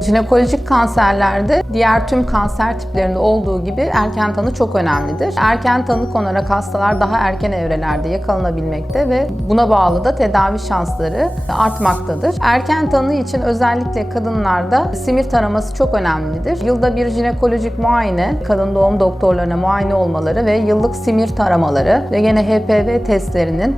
Jinekolojik kanserlerde diğer tüm kanser tiplerinde olduğu gibi erken tanı çok önemlidir. Erken tanı konarak hastalar daha erken evrelerde yakalanabilmekte ve buna bağlı da tedavi şansları artmaktadır. Erken tanı için özellikle kadınlarda simir taraması çok önemlidir. Yılda bir jinekolojik muayene, kadın doğum doktorlarına muayene olmaları ve yıllık simir taramaları ve gene HPV testlerinin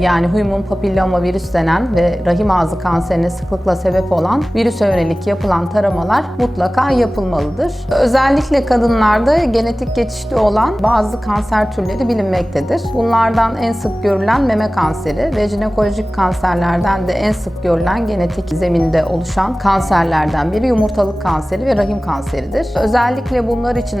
yani human papilloma virüs denen ve rahim ağzı kanserine sıklıkla sebep olan virüse yönelik yapılan taramalar mutlaka yapılmalıdır. Özellikle kadınlarda genetik geçişli olan bazı kanser türleri bilinmektedir. Bunlardan en sık görülen meme kanseri ve jinekolojik kanserlerden de en sık görülen genetik zeminde oluşan kanserlerden biri yumurtalık kanseri ve rahim kanseridir. Özellikle bunlar için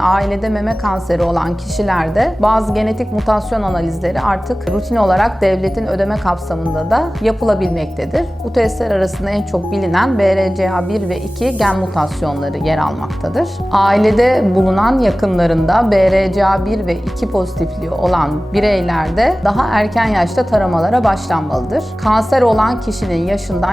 ailede meme kanseri olan kişilerde bazı genetik mutasyon analizleri artık rutin olarak devletin ödeme kapsamında da yapılabilmektedir. Bu testler arasında en çok bilinen BRCA1 ve 2 gen mutasyonları yer almaktadır. Ailede bulunan yakınlarında BRCA1 ve 2 pozitifliği olan bireylerde daha erken yaşta taramalara başlanmalıdır. Kanser olan kişinin yaşından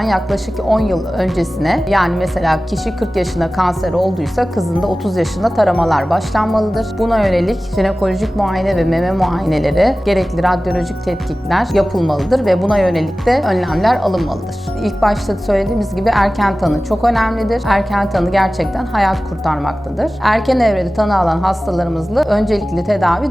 yaklaşık 10 yıl öncesine yani mesela kişi 40 yaşında kanser olduysa kızında 30 yaşında taramalar başlanmalıdır. Buna yönelik jinekolojik muayene ve meme muayeneleri, gerekli radyolojik tetkikler yapılmalıdır ve buna yönelik de önlemler alınmalıdır. İlk başta söylediğimiz gibi erken tanı çok önemlidir. Erken tanı gerçekten hayat kurtarmaktadır. Erken evrede tanı alan hastalarımızla öncelikli tedavi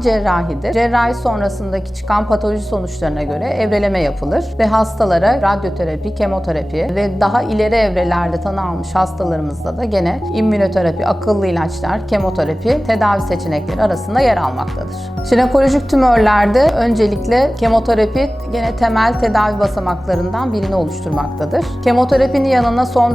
cerrahidir. Cerrahi sonrasındaki çıkan patoloji sonuçlarına göre evreleme yapılır ve hastalara radyoterapi, kemoterapi ve daha ileri evrelerde tanı almış hastalarımızda da gene immünoterapi, akıllı ilaçlar, kemoterapi tedavi seçenekleri arasında yer almaktadır. Jinekolojik tümörlerde öncelikle kemoterapi gene temel tedavi basamaklarından birini oluşturmaktadır. Kemoterapinin yanına son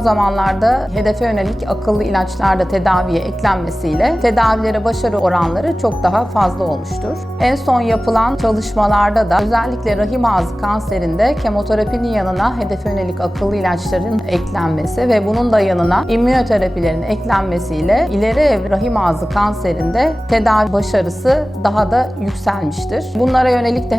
zamanlarda hedefe yönelik akıllı ilaçlar da tedaviye eklenmesiyle tedavilere başarı oranları çok daha fazla olmuştur. En son yapılan çalışmalarda da özellikle rahim ağzı kanserinde kemoterapinin yanına hedefe yönelik akıllı ilaçların eklenmesi ve bunun da yanına immünoterapilerin eklenmesiyle ileri ev rahim ağzı kanserinde tedavi başarısı daha da yükselmiştir. Bunlara yönelik de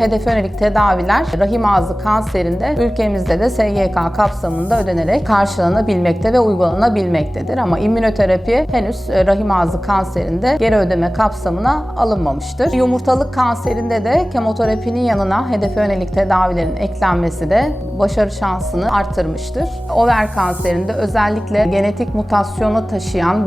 hedefe yönelik tedaviler rahim ağzı kanserinde ülkemizde de SGK kapsamında ödenerek karşılanabilmekte ve uygulanabilmektedir. Ama immünoterapi henüz e, rahim ağzı kanserinde geri ödeme kapsamına alınmamıştır. Yumurtalık kanserinde de kemoterapinin yanına hedefe yönelik tedavilerin eklenmesi de başarı şansını artırmıştır. Over kanserinde özellikle genetik mutasyonu taşıyan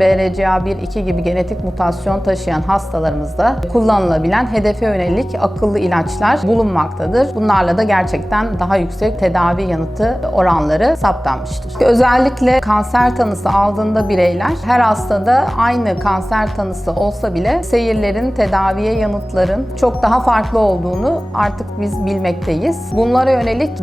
BRCA1-2 gibi genetik mutasyon taşıyan hastalarımızda kullanılabilen hedefe yönelik akıllı ilaçlar bulunmaktadır. Bunlarla da gerçekten daha yüksek tedavi yanıtı oranları saptanmıştır. Özellikle kanser tanısı aldığında bireyler her hastada aynı kanser tanısı olsa bile seyirlerin, tedaviye yanıtların çok daha farklı olduğunu artık biz bilmekteyiz. Bunlara yönelik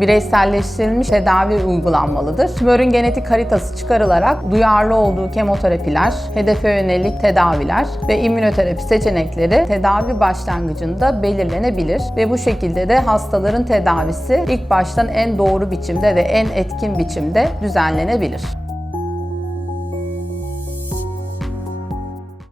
bireyselleştirilmiş tedavi uygulanmalıdır. Tümörün genetik haritası çıkarılarak duyarlı olduğu kemoterapiler, hedefe yönelik tedaviler ve immünoterapi seçenekleri tedavi başlangıcında belirlenebilir ve bu şekilde de hastaların tedavisi ilk baştan en doğru biçimde ve en etkin biçimde düzenlenebilir.